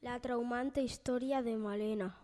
La traumante historia de Malena.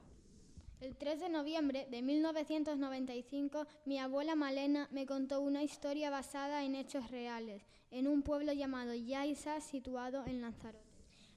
El 3 de noviembre de 1995, mi abuela Malena me contó una historia basada en hechos reales, en un pueblo llamado Yaisa, situado en Lanzarote.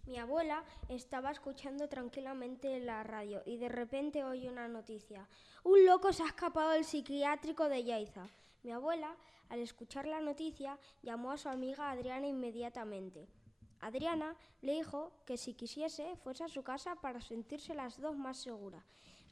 Mi abuela estaba escuchando tranquilamente la radio y de repente oyó una noticia. Un loco se ha escapado del psiquiátrico de Yaiza. Mi abuela, al escuchar la noticia, llamó a su amiga Adriana inmediatamente. Adriana le dijo que si quisiese fuese a su casa para sentirse las dos más seguras.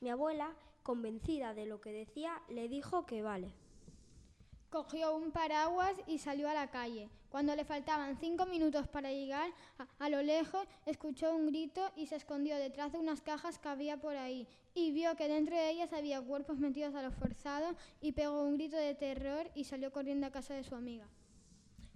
Mi abuela, convencida de lo que decía, le dijo que vale. Cogió un paraguas y salió a la calle. Cuando le faltaban cinco minutos para llegar, a, a, lo lejos escuchó un grito y se escondió detrás de unas cajas que había por ahí. Y vio que dentro de ellas había cuerpos metidos a lo forzado y pegó un grito de terror y salió corriendo a casa de su amiga.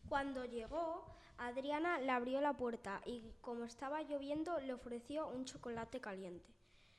Cuando llegó, Adriana le abrió la puerta y, como estaba lloviendo, le ofreció un chocolate caliente.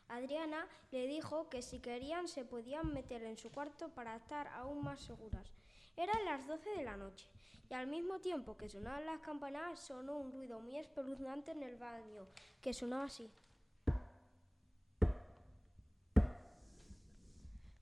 Adriana le dijo que si querían se podían meter en su cuarto para estar aún más seguras. Eran las 12 de la noche y al mismo tiempo que sonaban las campanadas sonó un ruido muy espeluznante en el baño, que sonaba así.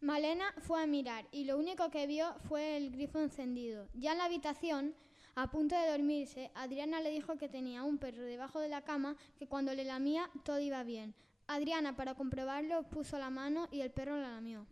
Malena fue a mirar y lo único que vio fue el grifo encendido. Ya en la habitación, a punto de dormirse, Adriana le dijo que tenía un perro debajo de la cama que cuando le lamía todo iba bien. Adriana, para comprobarlo, puso la mano y el perro la lamió.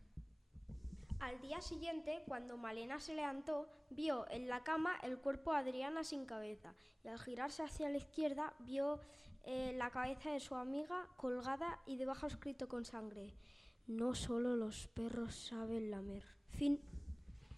Al día siguiente, cuando Malena se levantó, vio en la cama el cuerpo de Adriana sin cabeza y al girarse hacia la izquierda vio eh, la cabeza de su amiga colgada y debajo escrito con sangre. No solo los perros saben lamer. Fin.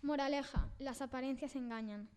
Moraleja, las apariencias engañan.